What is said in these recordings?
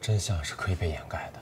真相是可以被掩盖的。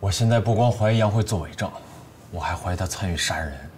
我现在不光怀疑杨慧做伪证，我还怀疑她参与杀人。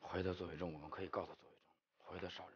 怀疑他做伪证，我们可以告他做伪证；怀疑他杀人，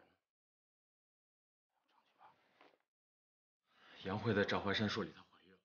杨慧在赵怀山说里她怀孕，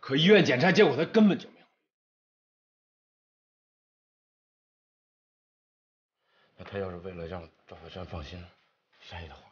可医院检查结果她根本就没有。那他要是为了让赵怀山放心，善意的谎，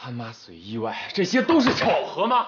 他妈随意外，这些都是巧合吗？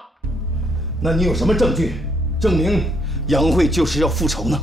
那你有什么证据证明杨慧就是要复仇呢？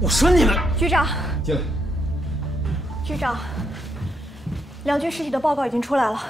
我说你们，局长，进来。局长，两具尸体的报告已经出来了。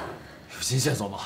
有新线索吗？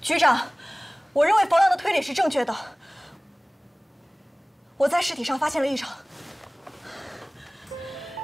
局长，我认为冯亮的推理是正确的。我在尸体上发现了异常。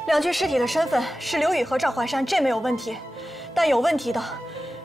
两具尸体的身份是刘宇和赵怀山，这没有问题。但有问题的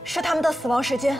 是他们的死亡时间。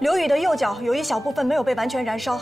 刘宇的右脚有一小部分没有被完全燃烧，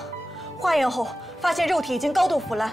化验后发现肉体已经高度腐烂。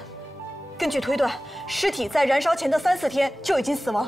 根据推断，尸体在燃烧前的三四天就已经死亡。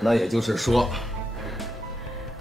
那也就是说，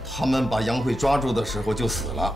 他们把杨慧抓住的时候就死了。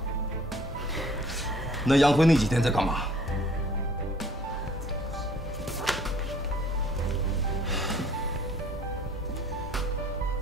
那杨慧那几天在干嘛？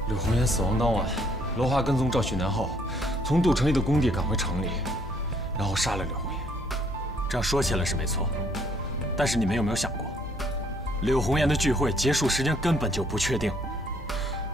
柳红颜死亡当晚，罗华跟踪赵旭南后，从杜成义的工地赶回城里，然后杀了柳红颜。这样说起来是没错，但是你们有没有想过，柳红颜的聚会结束时间根本就不确定。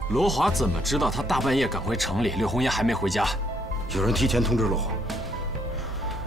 罗华怎么知道他大半夜赶回城里，柳红颜还没回家？有人提前通知罗华。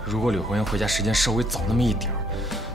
如果柳红颜回家时间稍微早那么一点儿，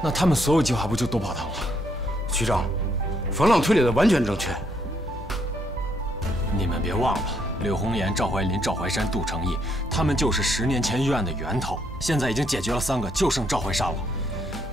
那他们所有计划不就都泡汤了？局长，冯浪推理的完全正确。你别忘了，柳红颜、赵怀林、赵怀山、杜成义，他们就是十年前冤案的源头。现在已经解决了三个，就剩赵怀山了。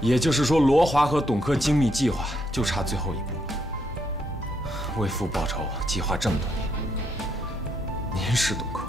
也就是说，罗华和董科精密计划就差最后一步。为父报仇，计划这么多年，您是董科，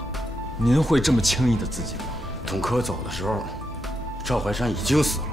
您会这么轻易的自尽吗？董科走的时候，赵怀山已经死了。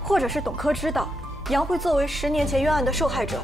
或者是董科知道杨慧作为十年前冤案的受害者，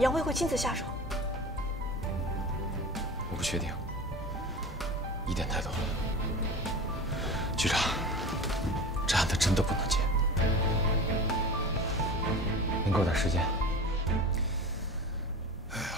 杨慧会亲自下手。确定，疑点太多了。局长，这案子真的不能结。您给我点时间。哎呀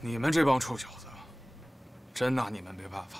你们这帮臭小子，真拿你们没办法。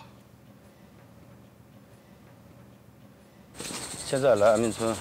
现在来安民村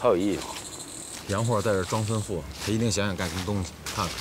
还有意义吗？杨霍在这装孙妇，他一定想想干什么东西，看看。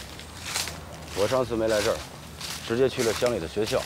我上次没来这儿，直接去了乡里的学校。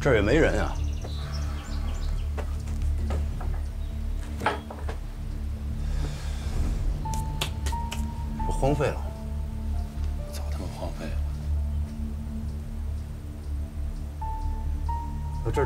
这儿也没人啊。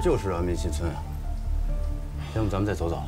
就是安民新村啊。要不咱们再走走？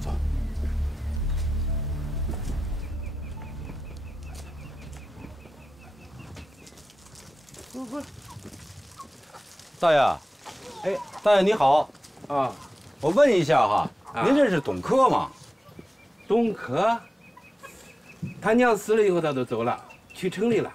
走。大爷，哎，大爷你好，啊，我问一下哈，您认识董科吗？董科，他娘死了以后，他都走了，去城里了。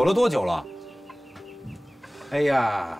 走了多久了？哎呀，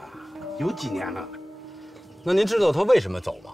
有几年了。那您知道他为什么走吗？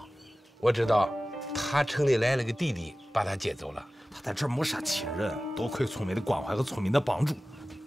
我知道，他城里来了个弟弟，把他接走了。他在这儿没啥亲人，多亏村民的关怀和村民的帮助，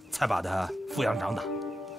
才把他抚养长大。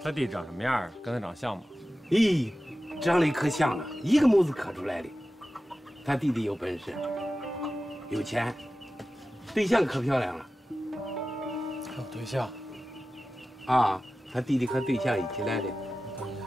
他弟长什么样？跟他长相吗？咦，长得可像了，一个模子刻出来的。他弟弟有本事，有钱，对象可漂亮了。还有对象？啊，他弟弟和对象一起来的。等一下，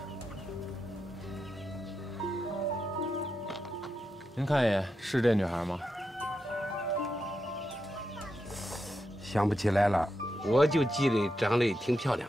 您看一眼，是这女孩吗？想不起来了，我就记得长得挺漂亮。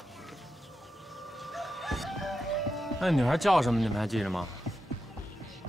那女孩叫什么？你们还记着吗？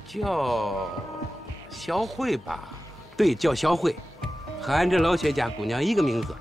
叫小慧吧？对，叫小慧，和俺这老薛家姑娘一个名字。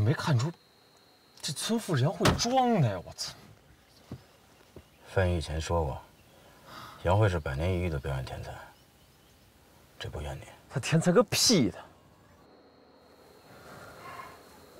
就没看出这村妇是杨慧装的呀？我操！范玉以前说过，杨慧是百年一遇的表演天才，这不怨你。他天才个屁的！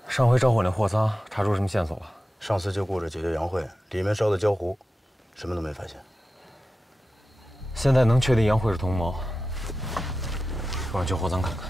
上回着火那货仓查出什么线索了？上次就顾着解决杨慧，里面烧的焦糊，什么都没发现。现在能确定杨慧是同谋，我让去货仓看看。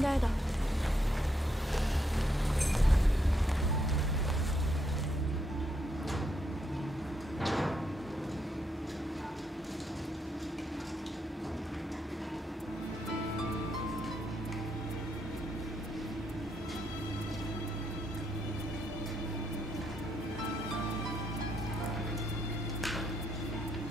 应该的。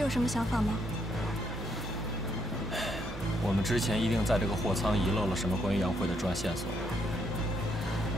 是有什么想法吗？我们之前一定在这个货仓遗漏了什么关于杨慧的重要线索。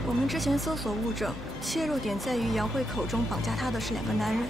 我们之前搜索物证，切入点在于杨慧口中绑架她的是两个男人。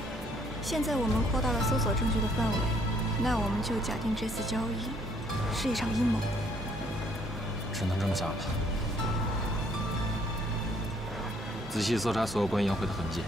现在我们扩大了搜索证据的范围，那我们就假定这次交易是一场阴谋。只能这么想了。仔细搜查所有关于杨慧的痕迹，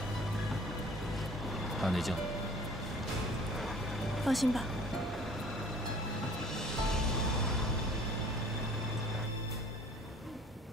还有内镜。放心吧。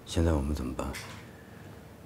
现在我们怎么办？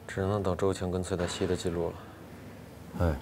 只能等周晴跟崔大西的记录了。哎，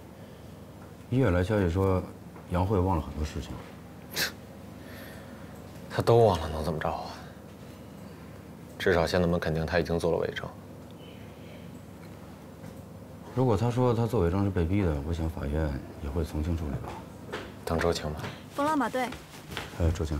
医院来消息说，杨慧忘了很多事情。他都忘了，能怎么着啊？至少现在我们肯定他已经做了伪证。如果他说他做伪证是被逼的，我想法院也会从轻处理吧。等周晴吧。冯老马队，呃，周晴，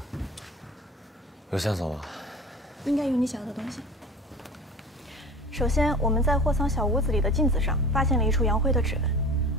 有线索吗？应该有你想要的东西。首先，我们在货仓小屋子里的镜子上发现了一处杨辉的指纹，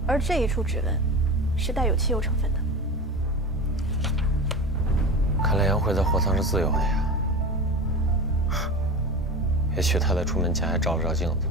而这一处指纹是带有汽油成分的。看来杨辉在货仓是自由的呀。也许他在出门前还照了照镜子，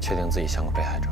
确定自己像个被害者。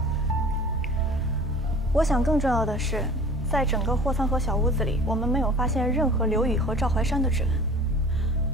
我想更重要的是，在整个货仓和小屋子里，我们没有发现任何刘宇和赵怀山的指纹。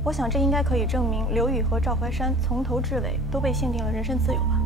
我想这应该可以证明刘宇和赵怀山从头至尾都被限定了人身自由吧。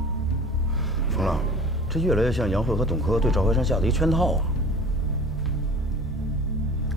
冯浪，这越来越像杨慧和董珂对赵怀山下的一圈套啊！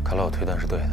看来我推断是对的，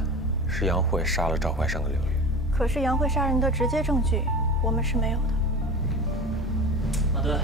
是杨慧杀了赵怀山和刘宇。可是杨慧杀人的直接证据，我们是没有的。马队，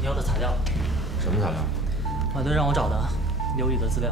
你要的材料。什么材料？马队让我找的刘宇的资料。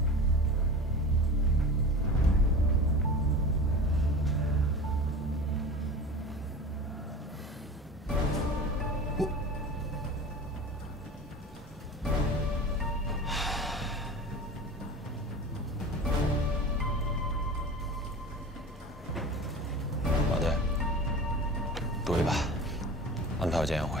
见杨慧。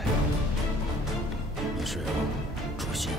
你是主心。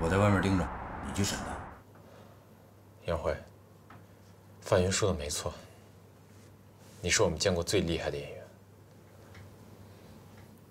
我在外面盯着，你去审他。杨辉，范云说的没错，你是我们见过最厉害的演员。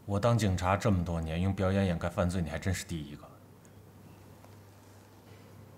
我当警察这么多年，用表演掩盖犯罪，你还真是第一个。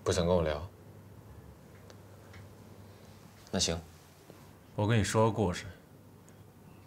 不想跟我聊？那行，我跟你说个故事。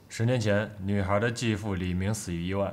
十年前，女孩的继父李明死于意外。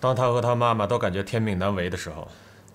当他和他妈妈都感觉天命难违的时候，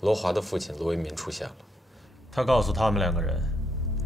罗华的父亲罗为民出现了。他告诉他们两个人，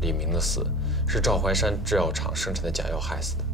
李明的死是赵怀山制药厂生产的假药害死的，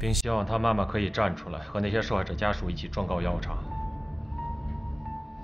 并希望他妈妈可以站出来和那些受害者家属一起状告药厂。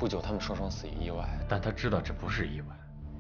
不久，他们双双死于意外，但他知道这不是意外，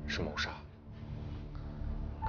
是谋杀。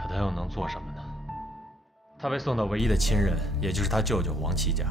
可他又能做什么呢？他被送到唯一的亲人，也就是他舅舅王琦家。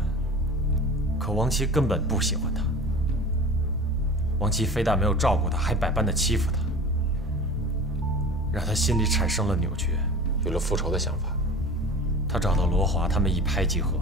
可王琦根本不喜欢他。王琦非但没有照顾他，还百般的欺负他，让他心里产生了扭曲，有了复仇的想法。他找到罗华，他们一拍即合，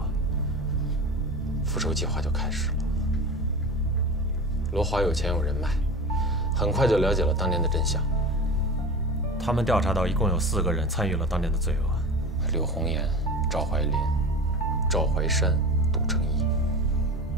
复仇计划就开始了。罗华有钱有人脉，很快就了解了当年的真相。他们调查到，一共有四个人参与了当年的罪恶。柳红颜、赵怀林、赵怀山、杜成义。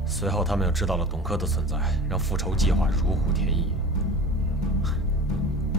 随后，他们又知道了董珂的存在，让复仇计划如虎添翼。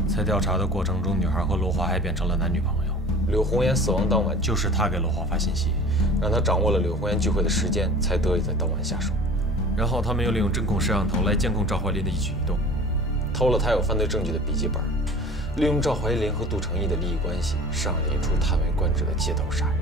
在调查的过程中，女孩和罗华还变成了男女朋友。柳红颜死亡当晚，就是他给罗华发信息，让他掌握了柳红颜聚会的时间，才得以在当晚下手。然后，他们又利用针孔摄像头来监控赵怀林的一举一动，偷了他有犯罪证据的笔记本。利用赵怀林和杜成义的利益关系，上了一出叹为观止的街头杀人。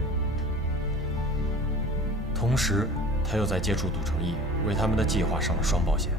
同时，他又在接触杜成义，为他们的计划上了双保险。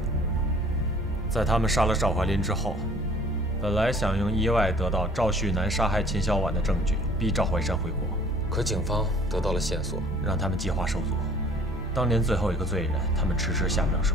在他们杀了赵怀林之后，本来想用意外得到赵旭南杀害秦小婉的证据，逼赵怀山回国。可警方得到了线索，让他们计划受阻。当年最后一个罪人，他们迟迟下不了手。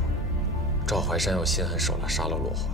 赵怀山又心狠手辣杀了罗华。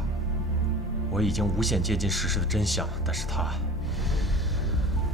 我已经无限接近事实的真相，但是他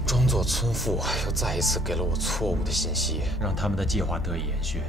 装作村妇，又再一次给了我错误的信息，让他们的计划得以延续。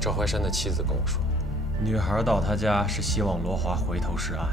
赵怀山的妻子跟我说，女孩到他家是希望罗华回头是岸。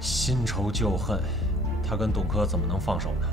新仇旧恨，他跟董珂怎么能放手呢？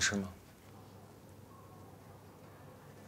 你吃吗？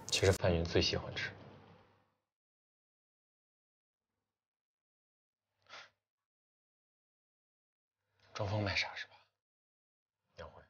其实范云最喜欢吃。装疯卖傻是吧，杨辉？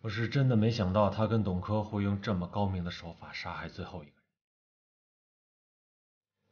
我是真的没想到他跟董珂会用这么高明的手法杀害最后一个人。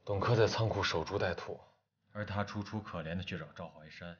董珂在仓库守株待兔，而他楚楚可怜的去找赵怀山，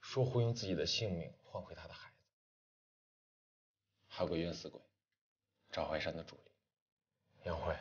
说会用自己的性命换回他的孩子。还有个冤死鬼，赵怀山的助理杨慧。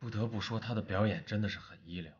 不得不说，他的表演真的是很一流。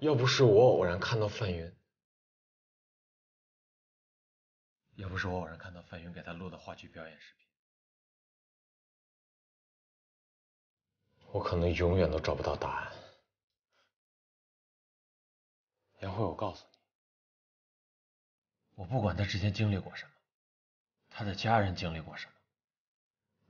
要不是我偶然看到范云，要不是我偶然看到范云给他录的话剧表演视频，我可能永远都找不到答案。杨慧，我告诉你。我不管他之前经历过什么，他的家人经历过什么，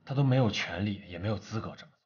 他都没有权利，也没有资格这么做。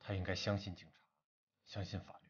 他应该相信警察，相信法律。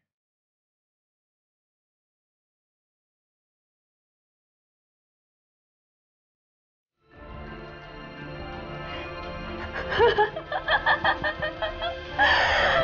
哈哈哈哈哈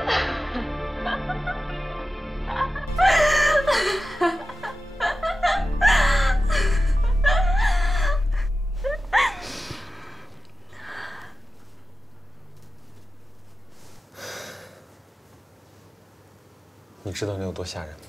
知道那有多吓人吗？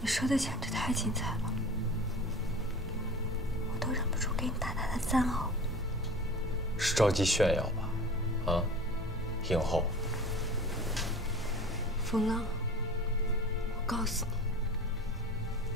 你说的简直太精彩了，我都忍不住给你大大的赞哦。是着急炫耀吧？啊，影后。冯浪，我告诉你，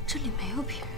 这里没有别人，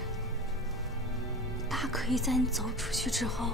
大可以在你走出去之后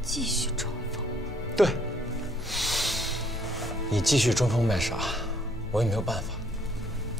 继续装疯。对，你继续装疯卖傻，我也没有办法。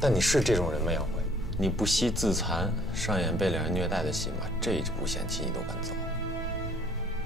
但你是这种人吗，杨辉？你不惜自残，上演被两人虐待的戏码，这一步险棋你都敢走，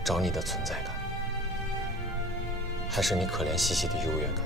找你的存在感。还是你可怜兮兮的优越感？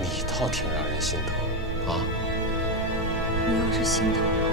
你倒挺让人心疼啊！你要是心疼我，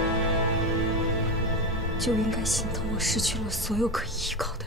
就应该心疼我失去了所有可以依靠的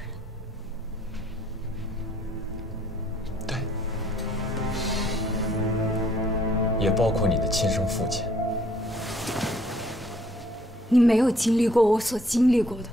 也包括你的亲生父亲。你没有经历过我所经历过的，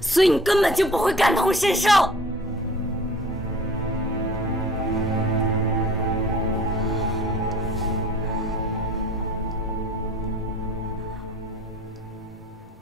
所以你根本就不会感同身受。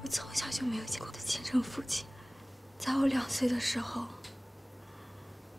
我从小就没有见过我的亲生父亲。在我两岁的时候，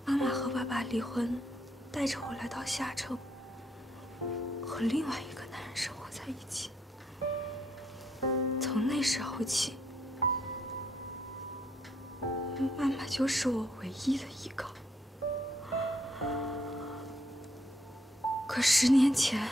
妈妈和爸爸离婚，带着我来到夏城，和另外一个男人生活在一起。从那时候起，妈妈就是我唯一的依靠。可十年前，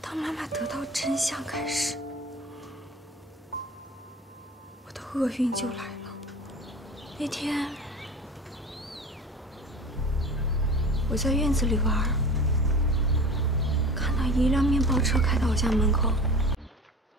当妈妈得到真相开始，我的厄运就来了。那天，我在院子里玩。看到一辆面包车开到我家门口，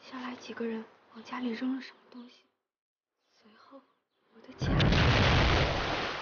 下来几个人往家里扔了什么东西，随后我的家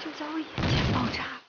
就在我眼前爆炸了。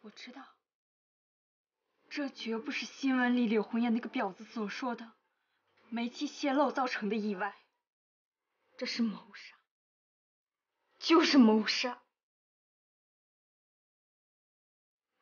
我知道，这绝不是新闻里柳红艳那个婊子所说的煤气泄漏造成的意外，这是谋杀，就是谋杀。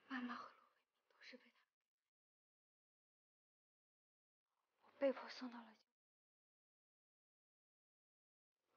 妈妈。被迫送到了。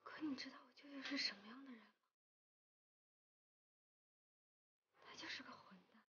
可你知道我舅舅是什么样的人吗？他就是个混蛋。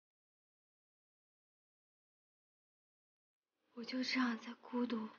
我就这样在孤独与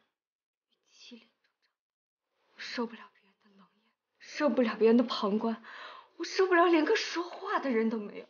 欺凌中长大，我受不了别人的冷眼，受不了别人的旁观，我受不了连个说话的人都没有。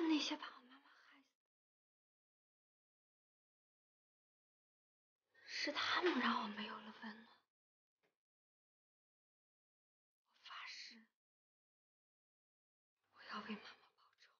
那些把我妈妈害死，是他们让我没有了温暖。我发誓，我要为妈妈报仇，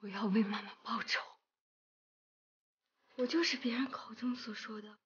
我要为妈妈报仇。我就是别人口中所说的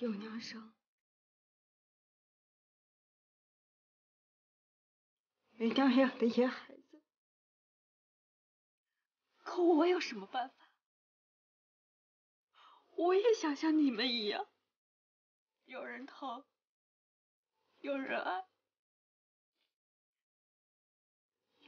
有娘生，没娘养的野孩子。可我有什么办法？我也想像你们一样，有人疼，有人爱，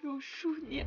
有数年。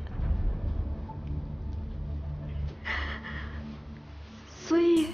所以，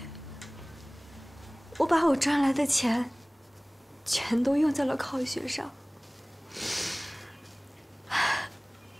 我把我赚来的钱，全都用在了考学上。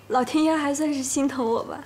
老天爷还算是心疼我吧。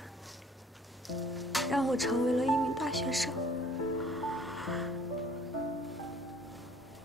让我成为了一名大学生，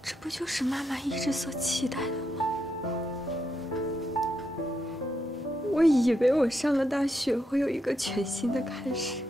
这不就是妈妈一直所期待的吗？我以为我上了大学会有一个全新的开始，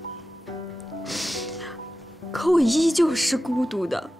可我依旧是孤独的。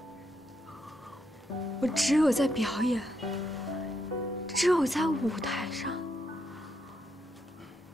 我只有在表演，只有在舞台上，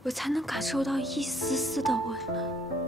我才能感受到一丝丝的温暖。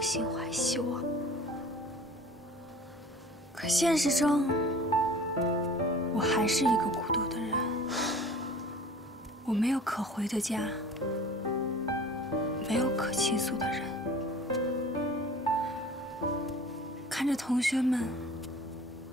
心怀希望，可现实中，我还是一个孤独的人。我没有可回的家，没有可倾诉的人。看着同学们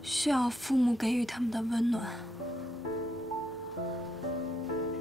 需要父母给予他们的温暖，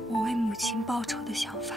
我为母亲报仇的想法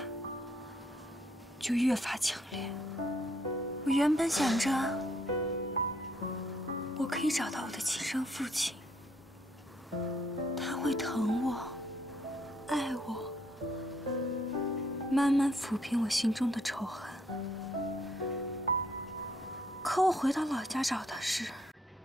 就越发强烈。我原本想着，我可以找到我的亲生父亲，他会疼我、爱我，慢慢抚平我心中的仇恨。可我回到老家找的是，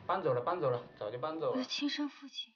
搬走了，搬走了，早就搬走了。我的亲生父亲，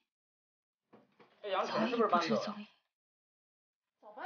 早已不知踪影。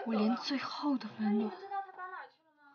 我连最后的温暖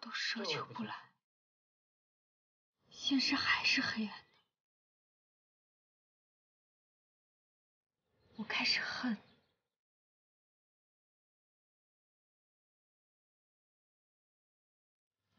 都奢求不来。现实还是黑暗的。我开始恨。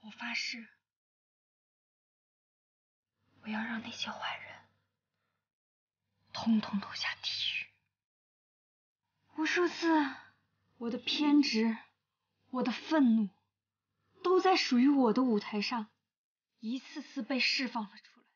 我发誓，我要让那些坏人通通都下地狱。无数次，我的偏执，我的愤怒，都在属于我的舞台上，一次次被释放了出来。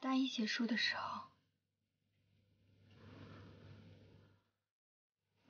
大一结束的时候，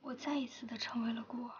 我再一次的成为了孤儿。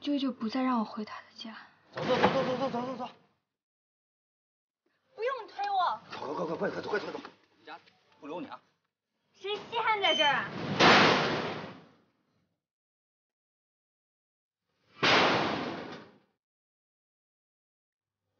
舅舅不再让我回他的家。走走走走走走走走走。不用推我。快快快快快走快快走！家不留你啊。谁稀罕在这儿啊？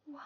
我，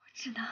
我只能。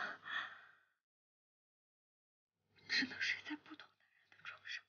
只能睡在不同的人的床上。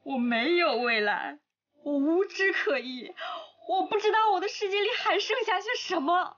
我没有未来，我无枝可依，我不知道我的世界里还剩下些什么。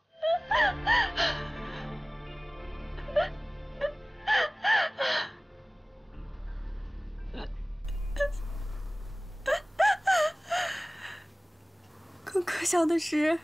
更可笑的是，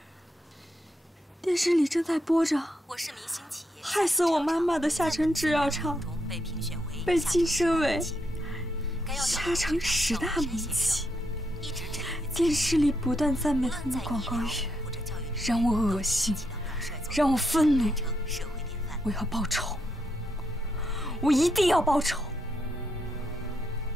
电视里正在播着《我是明星企业害死我妈妈的下城制药厂被晋升为夏城十大名企，电视里不断赞美他们的广告语，让我恶心，让我愤怒。我要报仇，我一定要报仇。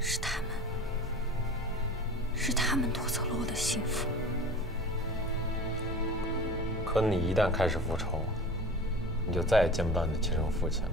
是他们，是他们夺走了我的幸福。可你一旦开始复仇，你就再也见不到你的亲生父亲了，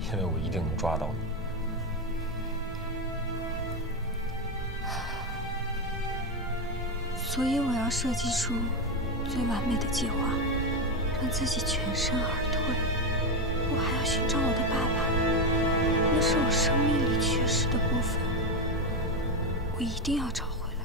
因为我一定能抓到你。所以我要设计出最完美的计划，让自己全身而退。我还要寻找我的爸爸，那是我生命里缺失的部分，我一定要找回来。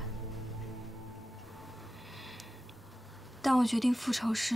但我决定复仇时，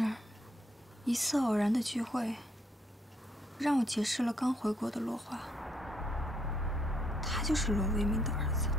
一次偶然的聚会，让我结识了刚回国的罗华。他就是罗维明的儿子，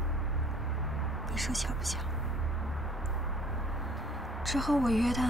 你说巧不巧？之后我约他，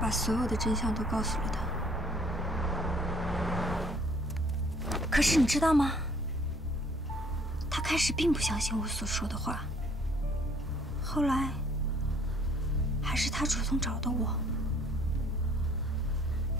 把所有的真相都告诉了他。可是你知道吗？他开始并不相信我所说的话。后来，还是他主动找的我。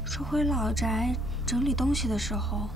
说回老宅整理东西的时候，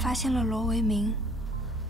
发现了罗维明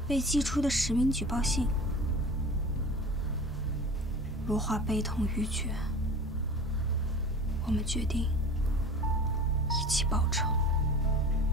被寄出的实名举报信。罗华悲痛欲绝，我们决定一起报仇。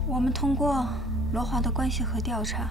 我们通过罗华的关系和调查，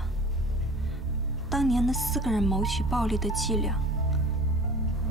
当年那四个人谋取暴利的伎俩，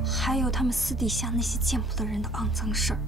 还有他们私底下那些见不得人的肮脏事儿，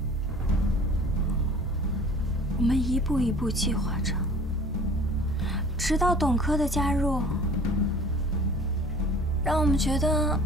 我们一步一步计划着，直到董科的加入，让我们觉得。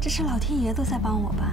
这是老天爷都在帮我吧？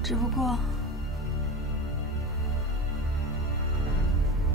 只不过，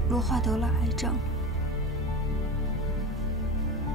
罗华得了癌症，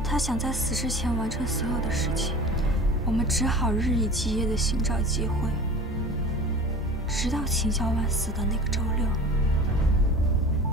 他想在死之前完成所有的事情，我们只好日以继夜的寻找机会，直到秦小婉死的那个周六，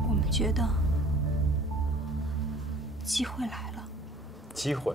我们觉得机会来了。机会。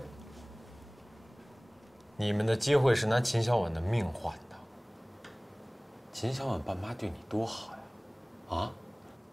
你们的机会是拿秦小婉的命换的。秦小婉爸妈对你多好呀，啊？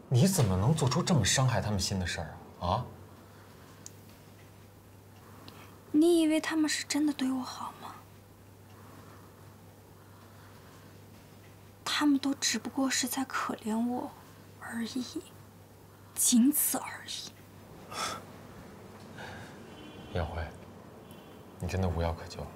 你怎么能做出这么伤害他们心的事儿啊？啊？你以为他们是真的对我好吗？他们都只不过是在可怜我而已，仅此而已。杨辉，你真的无药可救了。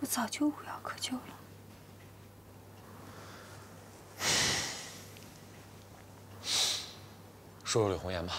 我早就无药可救了。说说柳红颜吧。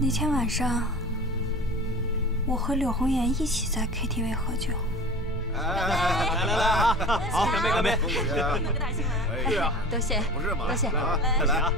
那天晚上，我和柳红颜一起在 KTV 喝酒。来来来啊！好，干杯干杯！有个大新闻。是啊，多谢，不是嘛？多谢，来来啊！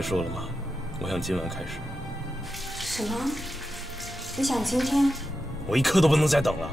结束了吗？我想今晚开始。什么？你想今天？我一刻都不能再等了。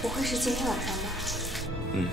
不会是今天晚上吧？嗯。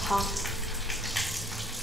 好。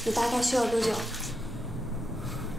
你大概需要多久？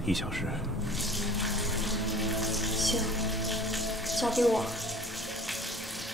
一小时。行，交给我，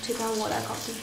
这单我来搞定。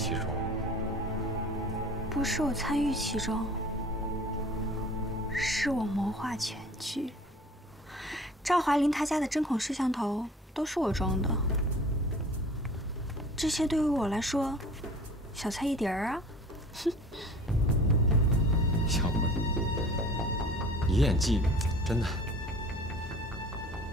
其中。不是我参与其中，是我谋划全局。赵怀林他家的针孔摄像头都是我装的，这些对于我来说，小菜一碟儿啊。哼。小文，你演技真的，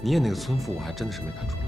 你演那个村妇，我还真的是没看出来。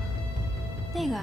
那个，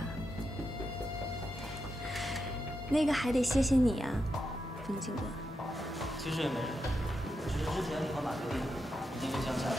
那个还得谢谢你啊，冯警官。其实也没什么，只是之前你和马决定已经就相下来了，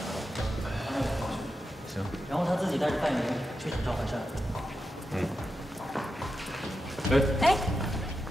让我过去。行。然后他自己带着范云去找赵怀山。嗯。哎。哎。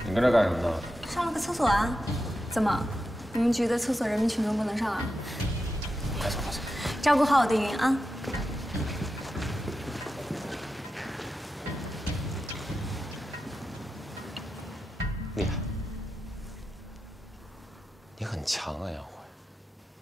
你跟这干什么呢？上了个厕所啊？怎么？你们局的厕所人民群众不能上啊？快走快走。照顾好我的云啊。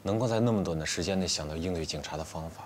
能够在那么短的时间内想到应对警察的方法。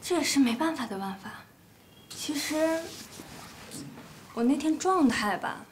这也是没办法的办法。其实我那天状态吧，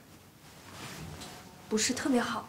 不是特别好。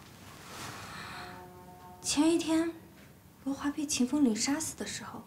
前一天罗华被秦风林杀死的时候，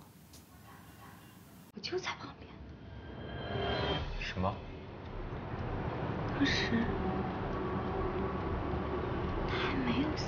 我就在旁边。什么？当时他还没有死。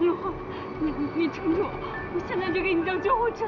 罗华，你你撑住，我现在就给你叫救护车。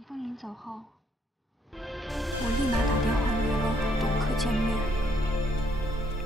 秦风林走后，我立马打电话约了董克见面。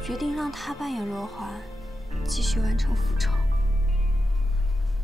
决定让他扮演罗华，继续完成复仇。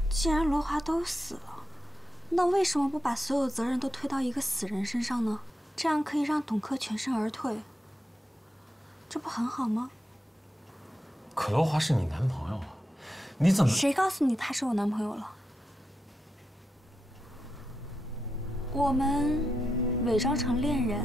既然罗华都死了，那为什么不把所有责任都推到一个死人身上呢？这样可以让董珂全身而退，这不很好吗？可罗华是你男朋友啊，你怎么？谁告诉你他是我男朋友了？我们伪装成恋人，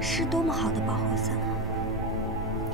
是多么好的保护伞啊！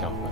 杨辉，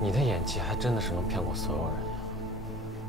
你的演技还真的是能骗过所有人呀！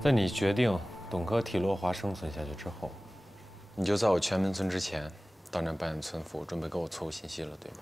在你决定董珂替罗华生存下去之后，你就在我全门村之前当着扮演村妇，准备给我错误信息了，对吗？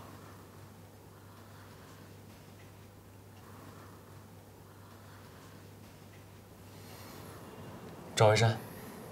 赵维山，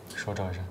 说赵维山。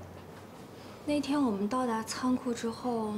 那天我们到达仓库之后，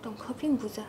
董珂并不在。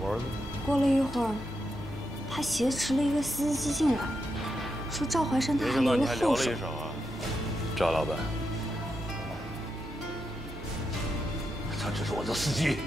我儿子。过了一会儿，他挟持了一个司机进来。说赵怀山他还留了后手啊，赵老板，他只是我的司机，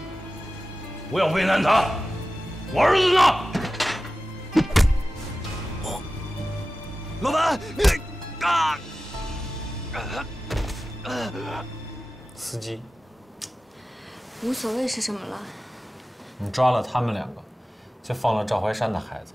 不要为难他。我儿子呢？老板，你啊！司机，无所谓是什么了。你抓了他们两个，就放了赵怀山的孩子。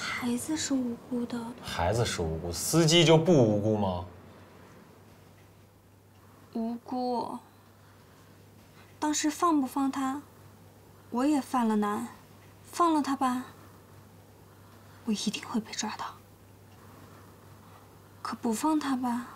孩子是无辜的，孩子是无辜，司机就不无辜吗？无辜。当时放不放他，我也犯了难，放了他吧，我一定会被抓到。可不放他吧，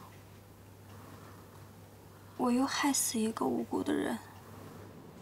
我又害死一个无辜的人。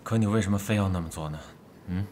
可你为什么非要那么做呢？嗯？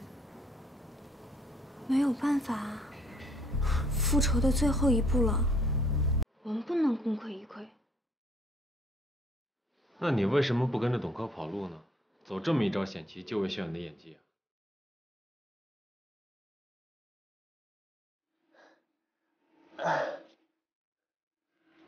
没有办法。复仇的最后一步了，我们不能功亏一篑。那你为什么不跟着董珂跑路呢？走这么一招险棋，就为炫你的演技啊！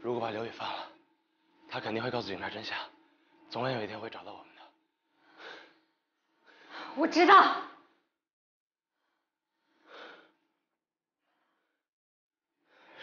如果把刘宇放了，他肯定会告诉警察真相，总有一天会找到我们的。我知道。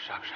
傻不傻？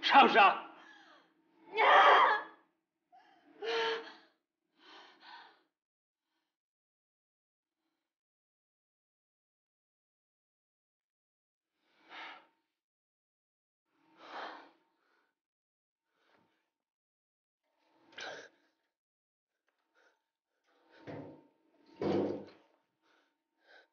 傻不傻？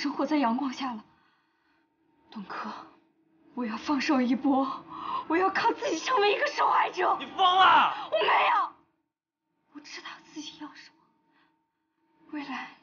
生活在阳光下了。董珂，我要放手一搏，我要靠自己成为一个受害者。你疯了！我没有，我知道自己要什么，未来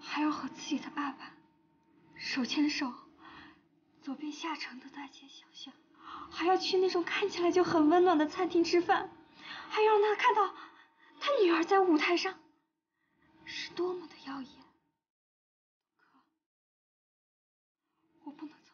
还要和自己的爸爸手牵手走遍下城的大街小巷，还要去那种看起来就很温暖的餐厅吃饭，还要让他看到他女儿在舞台上是多么的耀眼。我不能走，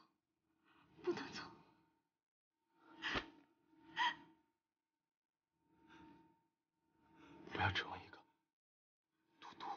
不能走。不要成为一个赌徒。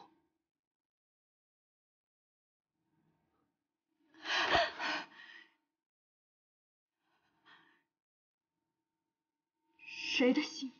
谁的幸福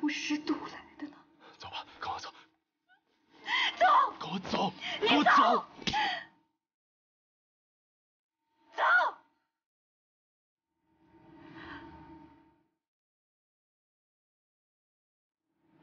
不是赌来的呢？走吧，跟我走，走！跟我走，跟我。走！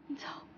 你走！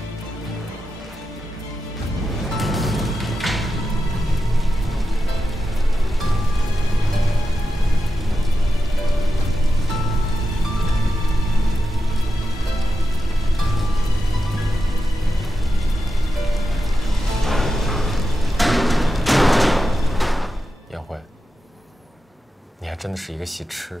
真的是一个戏痴。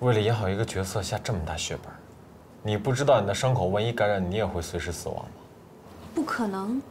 为了演好一个角色，下这么大血本，你不知道你的伤口万一感染，你也会随时死亡吗？不可能。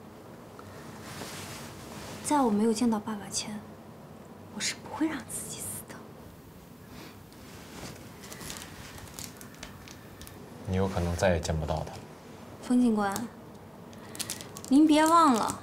在我没有见到爸爸前，我是不会让自己死的。你有可能再也见不到他。冯警官，您别忘了，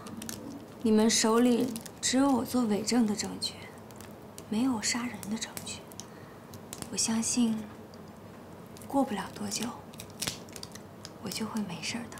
你们手里只有我做伪证的证据，没有杀人的证据。我相信，过不了多久，我就会没事的，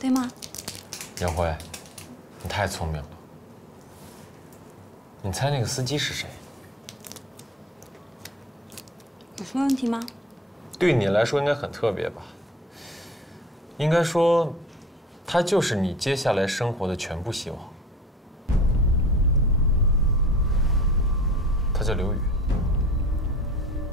对吗？杨辉，你太聪明了。你猜那个司机是谁？有什么问题吗？对你来说应该很特别吧？应该说，他就是你接下来生活的全部希望。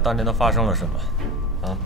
当年都发生了什么？啊？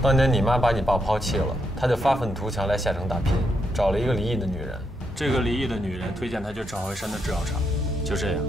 当年你妈把你爸抛弃了，他就发愤图强来下城打拼，找了一个离异的女人。这个离异的女人推荐他去赵怀山的制药厂，就这样，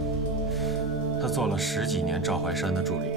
他做了十几年赵怀山的助理。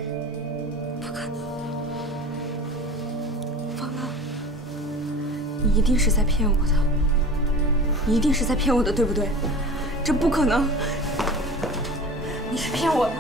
不可能，方刚，你一定是在骗我的，你一定是在骗我的，对不对？这不可能，你是骗我的，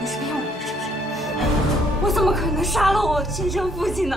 你是骗我的，怎么可能杀了我亲生父亲呢？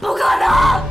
不可能！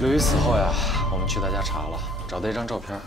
刘宇死后呀，我们去他家查了，找到一张照片，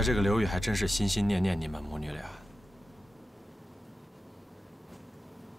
来这个刘宇还真是心心念念你们母女俩，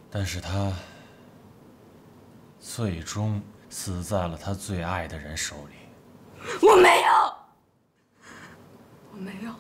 但是他最终死在了他最爱的人手里。我没有，我没有。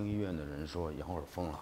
听医院的人说，杨慧疯了。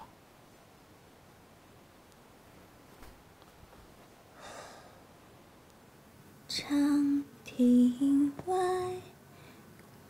长亭外，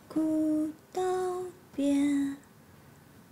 古道边，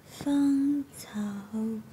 芳草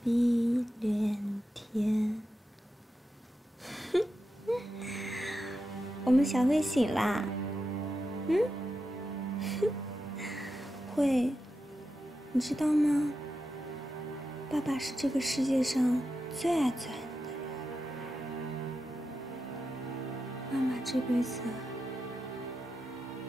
碧连天。我们小慧醒啦，嗯？慧，你知道吗？爸爸是这个世界上最爱最爱你的人。妈妈这辈子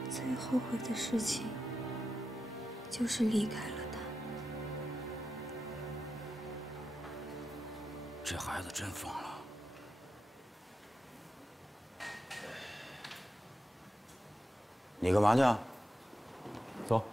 最后悔的事情，就是离开了他。这孩子真疯了。你干嘛去啊？走，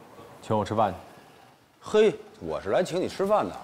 请我吃饭去。嘿，我是来请你吃饭的。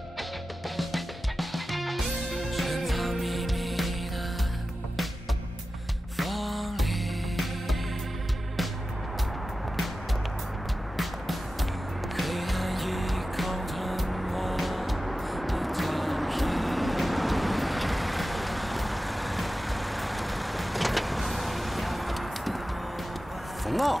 么？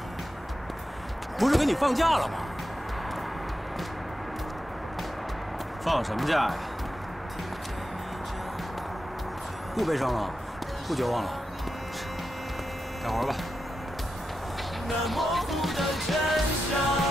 不是跟你放假了吗？放什么假呀？不悲伤了，不绝望了，干活吧。那模糊的真相。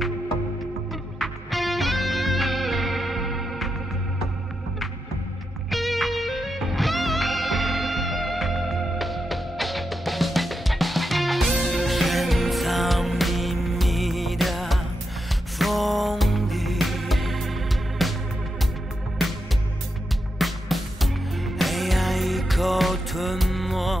吞没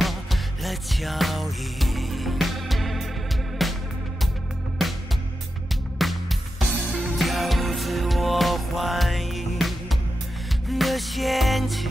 了脚印加入自我怀疑的陷阱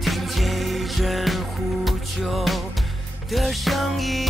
听见一阵呼救的声音。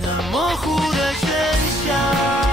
那模糊的真相。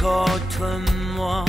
口吞没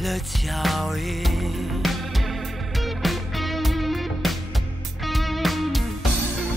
了脚印。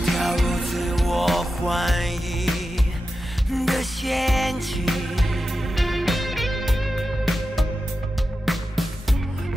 掉入自我怀疑的陷阱。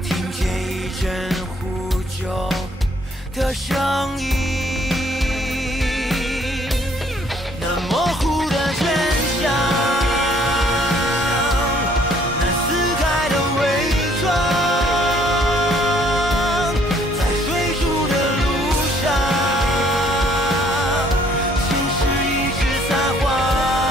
听见一阵呼救的声音。